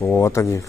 Вот они.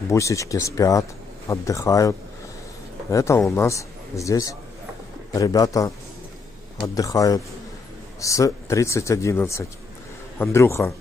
Бусечки спят, отдыхают. Это у нас здесь ребята отдыхают с 3011. Андрюха,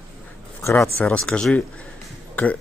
вкратце расскажи,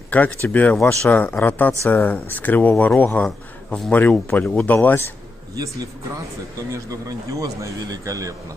как тебе ваша ротация с Кривого Рога в Мариуполь удалась? Если вкратце, то между грандиозно и великолепно.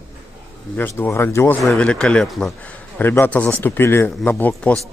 Между грандиозно и великолепно. Ребята заступили на блокпост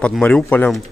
под Мариуполем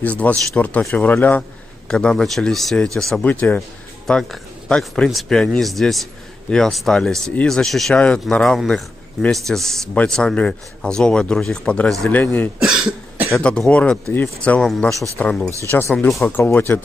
и с 24 февраля, когда начались все эти события, так, так в принципе они здесь и остались. И защищают на равных вместе с бойцами Азова и других подразделений этот город и в целом нашу страну. Сейчас Андрюха колотит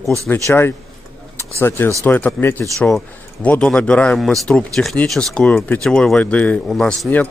вкусный чай. Кстати, стоит отметить, что воду набираем мы с труб техническую, питьевой воды у нас нет,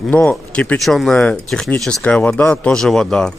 но кипяченая техническая вода тоже вода,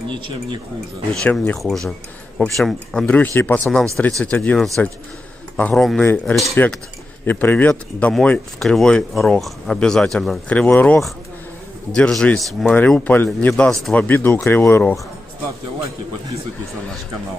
Ничем не хуже. ничем не хуже. В общем, Андрюхе и пацанам с 3011 огромный респект и привет домой в Кривой Рог. Обязательно. Кривой Рог, держись, Мариуполь не даст в обиду Кривой Рог. Ставьте лайки, подписывайтесь на наш канал.